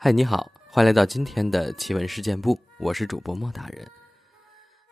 嗨，你好，欢迎来到今天的奇闻事件部，我是主播莫大人。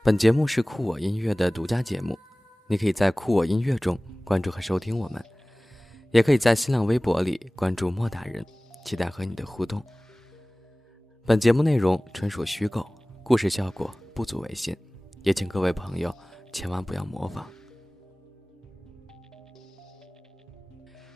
本节目是酷我音乐的独家节目，你可以在酷我音乐中关注和收听我们，也可以在新浪微博里关注莫大人，期待和你的互动。本节目内容纯属虚构，故事效果不足为信，也请各位朋友千万不要模仿。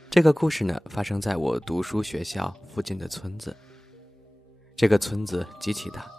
这个故事呢，发生在我读书学校附近的村子。这个村子极其大，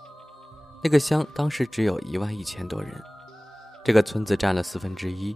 那个乡当时只有一万一千多人，这个村子占了四分之一。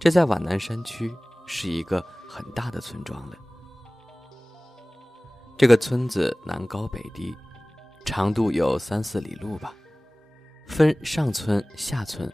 这在皖南山区是一个很大的村庄了。这个村子南高北低，长度有三四里路吧，分上村下村。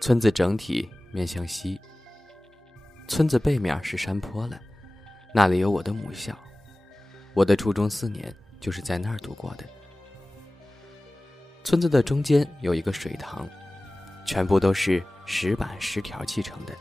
村子整体面向西。村子背面是山坡了，那里有我的母校，我的初中四年就是在那儿度过的。村子的中间有一个水塘，全部都是石板石条砌成的，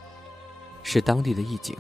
是当地的一景。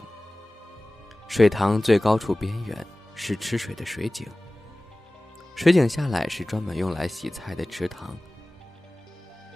水塘最高处边缘是吃水的水井，水井下来是专门用来洗菜的池塘，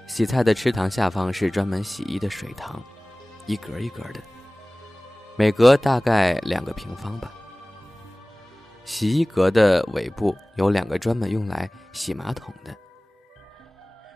洗菜的池塘下方是专门洗衣的水塘，一格一格的。每格大概两个平方吧。洗衣格的尾部有两个专门用来洗马桶的。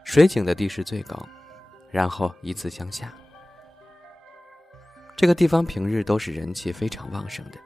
水井的地势最高，然后依次向下。这个地方平日都是人气非常旺盛的。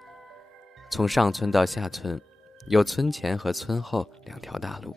从上村到下村，有村前和村后两条大路。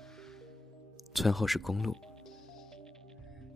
村后是公路。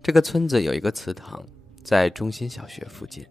这个村子有一个祠堂，在中心小学附近。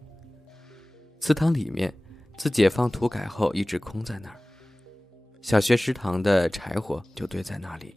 祠堂里面，自解放土改后一直空在那儿。小学食堂的柴火就堆在那里。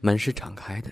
门是敞开的。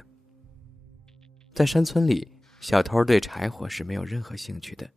在山村里，小偷对柴火是没有任何兴趣的。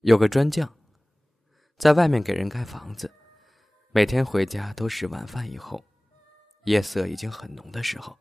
有个砖匠，在外面给人盖房子，每天回家都是晚饭以后，夜色已经很浓的时候。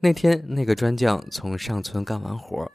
那天，那个砖匠从上村干完活。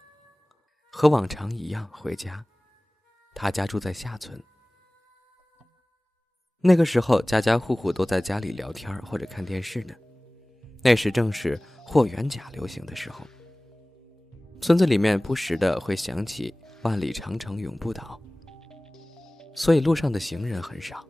和往常一样回家，他家住在下村。那个时候，家家户户都在家里聊天或者看电视呢。那时正是霍元甲流行的时候。村子里面不时的会响起“万里长城永不倒”，所以路上的行人很少，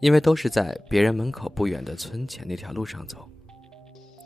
因为都是在别人门口不远的村前那条路上走。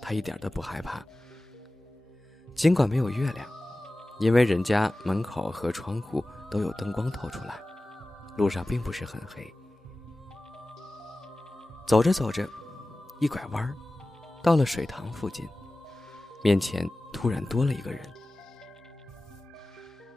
他一点都不害怕，尽管没有月亮。因为人家门口和窗户都有灯光透出来，路上并不是很黑。走着走着，一拐弯儿，到了水塘附近，面前突然多了一个人。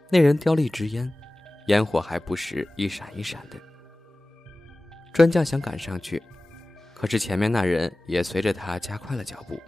那人叼了一支烟，烟火还不时一闪一闪的。专家想赶上去，可是前面那人也随着他加快了脚步。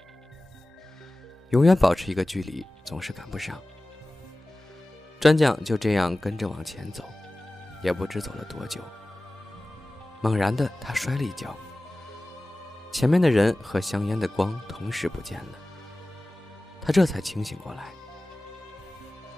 永远保持一个距离，总是赶不上。专将就这样跟着往前走，也不知走了多久。猛然的，他摔了一跤。前面的人和香烟的光同时不见了。他这才清醒过来，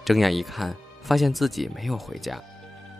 睁眼一看，发现自己没有回家，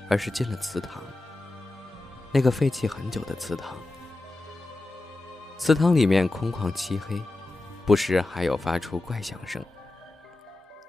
而是进了祠堂。那个废弃很久的祠堂。祠堂里面空旷漆黑，不时还有发出怪响声。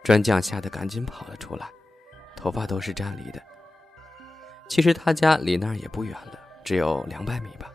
专将吓得赶紧跑了出来。头发都是站立的。其实他家离那儿也不远了，只有两百米吧。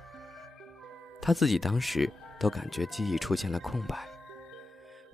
他自己当时都感觉记忆出现了空白，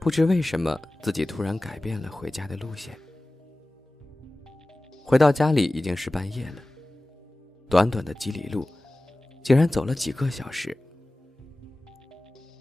不知为什么自己突然改变了回家的路线。回到家里已经是半夜了，短短的几里路，竟然走了几个小时。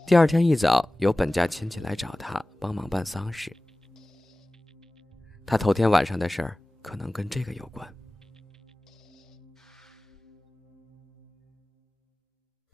第二天一早，有本家亲戚来找他帮忙办丧事。他头天晚上的事儿。可能跟这个有关。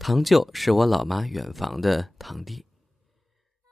堂舅是我老妈远房的堂弟。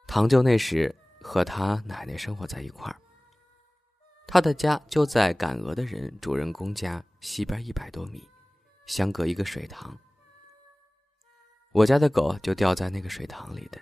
堂舅那时和他奶奶生活在一块儿。他的家就在赶鹅的人主人公家西边一百多米，相隔一个水塘。我家的狗就掉在那个水塘里的。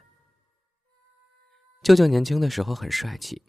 舅舅年轻的时候很帅气。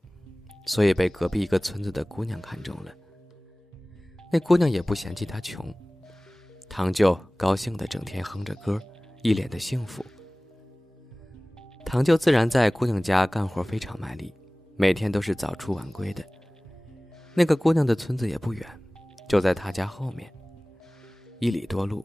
所以被隔壁一个村子的姑娘看中了。那姑娘也不嫌弃他穷，堂舅高兴的整天哼着歌，一脸的幸福。堂舅自然在姑娘家干活非常卖力，每天都是早出晚归的。那个姑娘的村子也不远，就在他家后面，一里多路，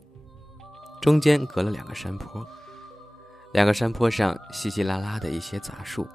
中间隔了两个山坡，两个山坡上稀稀拉拉的一些杂树，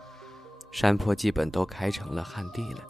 山坡基本都开成了旱地了。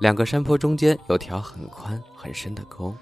两个山坡中间有条很宽很深的沟，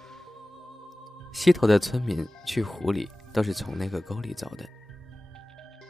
西头的村民去湖里都是从那个沟里走的。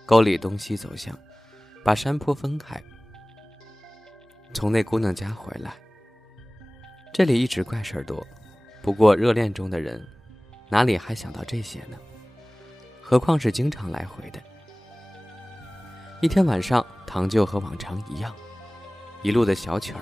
沟里东西走向，把山坡分开。从那姑娘家回来，这里一直怪事儿多，不过热恋中的人，哪里还想到这些呢？何况是经常来回的。一天晚上，堂舅和往常一样，一路的小曲儿。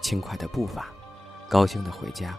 轻快的步伐，高兴的回家。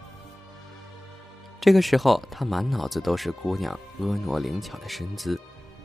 这个时候，他满脑子都是姑娘婀娜灵巧的身姿，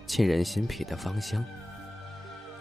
沁人心脾的芳香，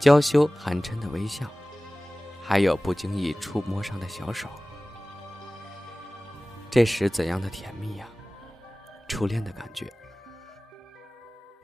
娇羞含嗔的微笑，还有不经意触摸上的小手。这时怎样的甜蜜呀！初恋的感觉。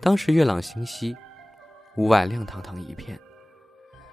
当时月朗星稀，屋外亮堂堂一片，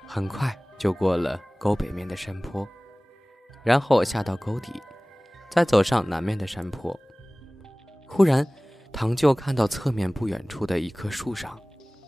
很快就过了沟北面的山坡。然后下到沟底，再走上南面的山坡。忽然，唐舅看到侧面不远处的一棵树上，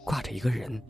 挂着一个人，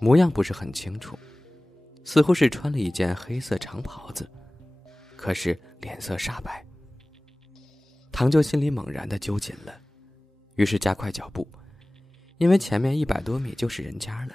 模样不是很清楚，似乎是穿了一件黑色长袍子，可是脸色煞白。唐舅心里猛然的揪紧了，于是加快脚步，因为前面一百多米就是人家了，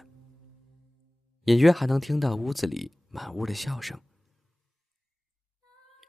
隐约还能听到屋子里。满屋的笑声。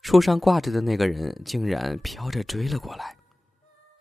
树上挂着的那个人竟然飘着追了过来，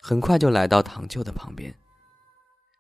很快就来到堂舅的旁边。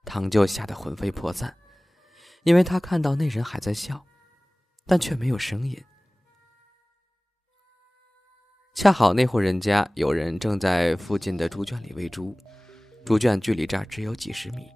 堂舅吓得魂飞魄散，因为他看到那人还在笑，但却没有声音。恰好那户人家有人正在附近的猪圈里喂猪，猪圈距离这儿只有几十米。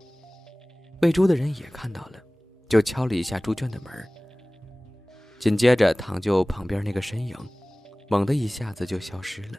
喂猪的人也看到了，就敲了一下猪圈的门紧接着，堂舅旁边那个身影，猛的一下子就消失了。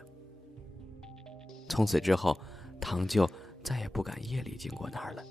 从此之后，堂舅再也不敢夜里经过那儿了。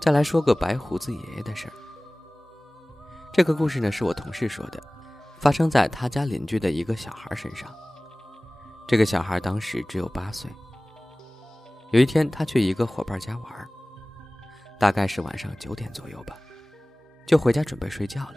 再来说个白胡子爷爷的事儿。这个故事呢，是我同事说的，发生在他家邻居的一个小孩身上。这个小孩当时只有八岁。有一天，他去一个伙伴家玩，大概是晚上九点左右吧。就回家准备睡觉了，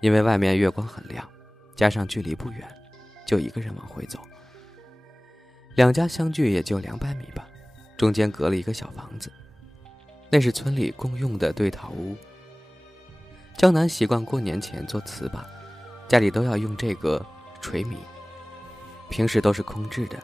因为外面月光很亮，加上距离不远，就一个人往回走。两家相距也就两百米吧，中间隔了一个小房子，那是村里共用的对桃屋。江南习惯过年前做糍粑，家里都要用这个锤米，平时都是空置的，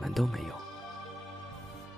门都没有。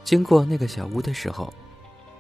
经过那个小屋的时候，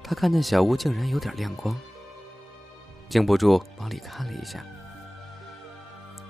他看见小屋竟然有点亮光。禁不住往里看了一下，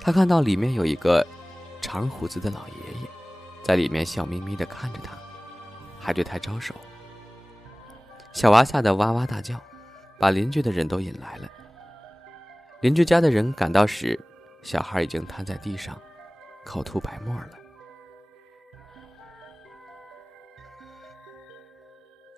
他看到里面有一个长胡子的老爷爷，在里面笑眯眯的看着他，还对他招手。小娃吓得哇哇大叫，把邻居的人都引来了。邻居家的人赶到时，小孩已经瘫在地上，口吐白沫了。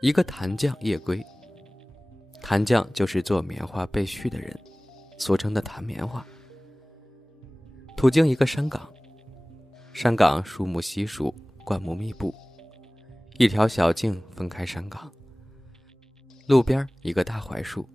一个弹匠夜归。檀匠就是做棉花被絮的人，俗称的弹棉花。途经一个山岗，山岗树木稀疏，灌木密布，一条小径分开山岗。路边一个大槐树，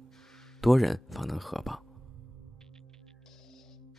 多人方能合抱。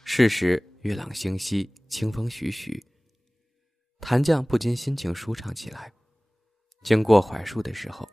是时月朗星稀，清风徐徐，谭将不禁心情舒畅起来。经过槐树的时候，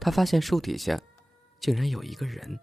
他发现树底下。竟然有一个人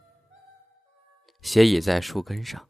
斜倚在树根上，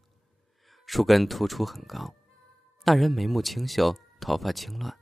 树根突出很高。那人眉目清秀，头发轻乱，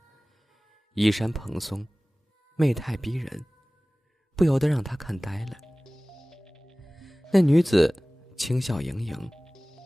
衣衫蓬松，媚态逼人，不由得让他看呆了。那女子轻笑盈盈，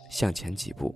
向前几步，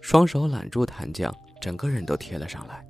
双手揽住檀将，整个人都贴了上来。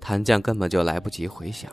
檀将根本就来不及回想，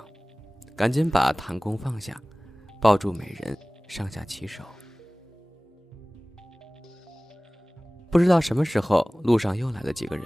赶紧把檀弓放下，抱住美人。上下其手，不知道什么时候，路上又来了几个人。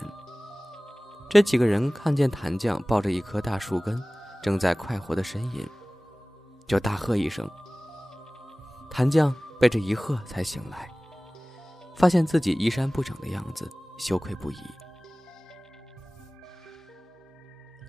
这几个人看见谭将抱着一棵大树根，正在快活的呻吟，就大喝一声。谭将被这一喝才醒来，发现自己衣衫不整的样子，羞愧不已。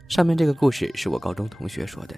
上面这个故事是我高中同学说的，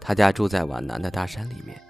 他家住在皖南的大山里面，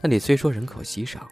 那里虽说人口稀少，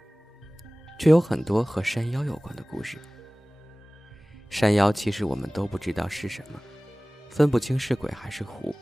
却有很多和山妖有关的故事。山妖其实我们都不知道是什么，分不清是鬼还是狐，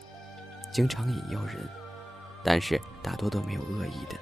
经常引诱人，但是大多都没有恶意的。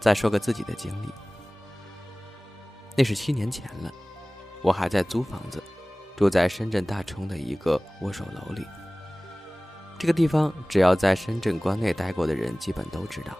再说个自己的经历，那是七年前了，我还在租房子，住在深圳大冲的一个握手楼里。这个地方只要在深圳关内待过的人基本都知道，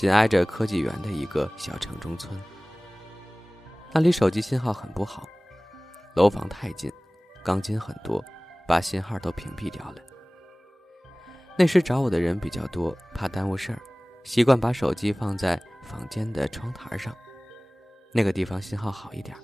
紧挨着科技园的一个小城中村。那里手机信号很不好，楼房太近，钢筋很多，把信号都屏蔽掉了。那时找我的人比较多，怕耽误事儿，习惯把手机放在房间的窗台上，那个地方信号好一点。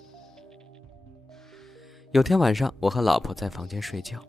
有天晚上，我和老婆在房间睡觉，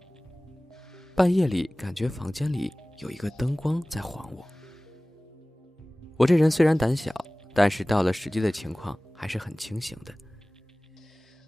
半夜里感觉房间里有一个灯光在晃我。我这人虽然胆小，但是到了实际的情况。还是很清醒的。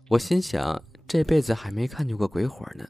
我心想，这辈子还没看见过鬼火呢，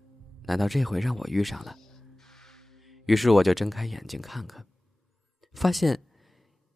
难道这回让我遇上了？于是我就睁开眼睛看看，发现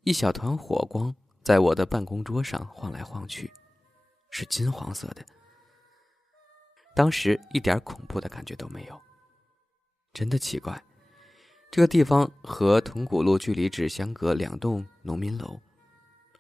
一小团火光在我的办公桌上晃来晃去，是金黄色的。当时一点恐怖的感觉都没有。真的奇怪，这个地方和铜鼓路距离只相隔两栋农民楼，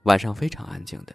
晚上非常安静的。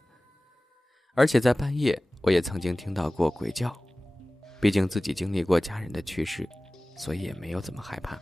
而且在半夜，我也曾经听到过鬼叫，毕竟自己经历过家人的去世，所以也没有怎么害怕。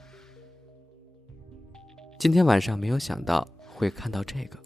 今天晚上没有想到会看到这个，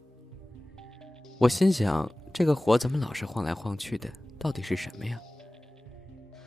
我心想这个火怎么老是晃来晃去的，到底是什么呀？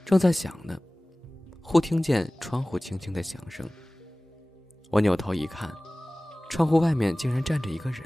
正在想呢，忽听见窗户轻轻的响声。我扭头一看，窗户外面竟然站着一个人，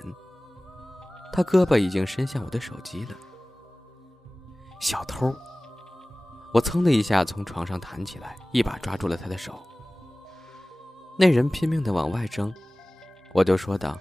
他胳膊已经伸向我的手机了。小偷！我噌的一下从床上弹起来，一把抓住了他的手。那人拼命的往外挣，我就说道：“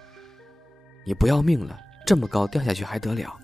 你不要命了？这么高掉下去还得了？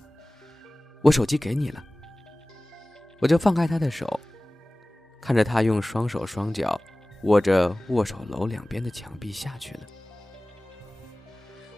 我手机给你了。”我就放开他的手，看着他用双手双脚握着握手楼两边的墙壁下去了。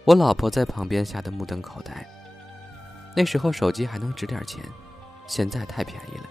我老婆在旁边吓得目瞪口呆。那时候手机还能值点钱。现在太便宜了，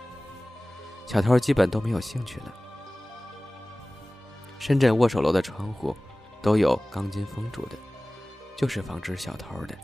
小偷基本都没有兴趣了。深圳握手楼的窗户都有钢筋封住的，就是防止小偷的。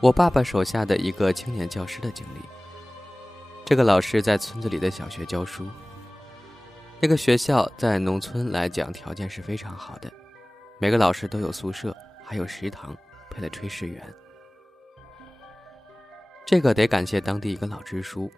我爸爸手下的一个青年教师的经历。这个老师在村子里的小学教书。那个学校在农村来讲条件是非常好的，每个老师都有宿舍，还有食堂，配了炊事员。这个得感谢当地一个老支书，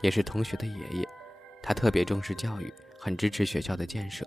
也是同学的爷爷，他特别重视教育，很支持学校的建设。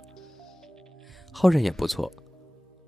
后人也不错，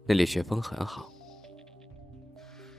那里学风很好。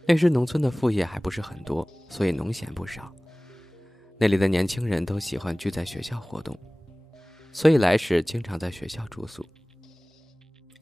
那时农村的副业还不是很多，所以农闲不少。那里的年轻人都喜欢聚在学校活动，所以来时经常在学校住宿。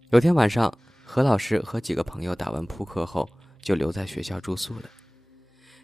有天晚上，何老师和几个朋友打完扑克后，就留在学校住宿了。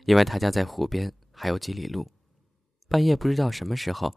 因为他家在湖边，还有几里路。半夜不知道什么时候，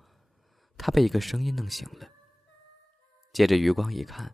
他被一个声音弄醒了。借着余光一看，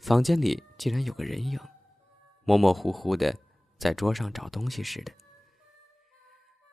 房间里竟然有个人影，模模糊糊的在桌上找东西似的。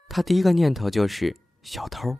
他第一个念头就是小偷，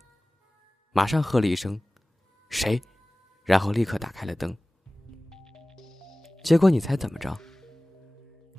马上喝了一声“谁”，然后立刻打开了灯。结果你猜怎么着？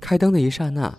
开灯的一刹那，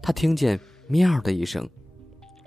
他听见。喵的一声，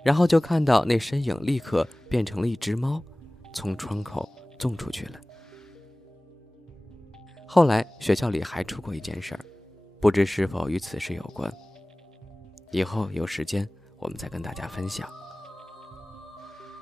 然后就看到那身影立刻变成了一只猫，从窗口纵出去了。后来学校里还出过一件事儿，不知是否与此事有关。以后有时间我们再跟大家分享。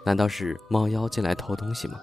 难道是猫妖进来偷东西吗？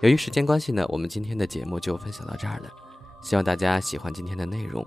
由于时间关系呢，我们今天的节目就分享到这儿了。希望大家喜欢今天的内容。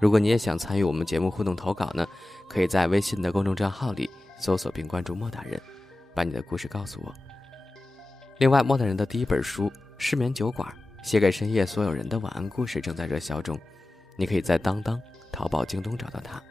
如果你也想参与我们节目互动投稿呢，可以在微信的公众账号里搜索并关注莫大人，把你的故事告诉我。另外，莫大人的第一本书《失眠酒馆》写给深夜所有人的晚安故事正在热销中，你可以在当当、淘宝、京东找到它。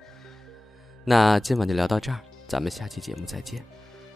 那今晚就聊到这儿，咱们下期节目再见，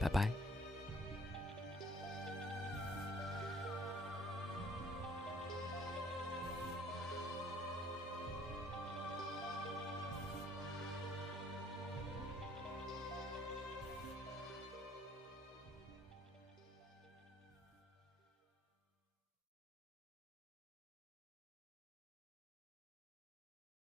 拜拜。